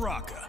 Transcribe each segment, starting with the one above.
Baraka.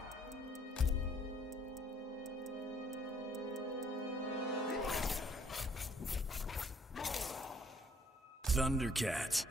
Thundercat.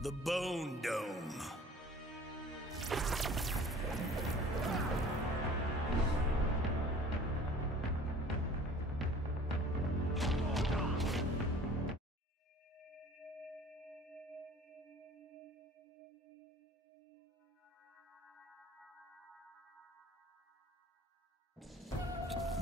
The Bone Dome.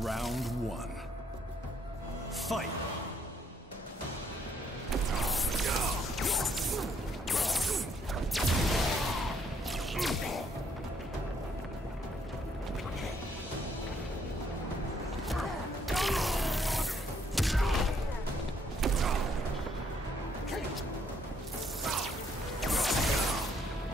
Round one. Fight!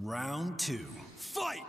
Round two. Fight!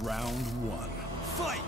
Round one. Fight!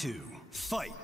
Two. Fight!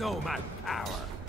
know my power.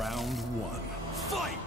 Round one. Fight!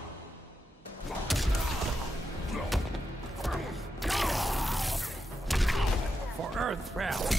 For Earthrealm.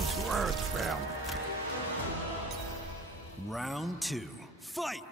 To Earthrealm. Round two. Fight!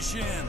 Finish him.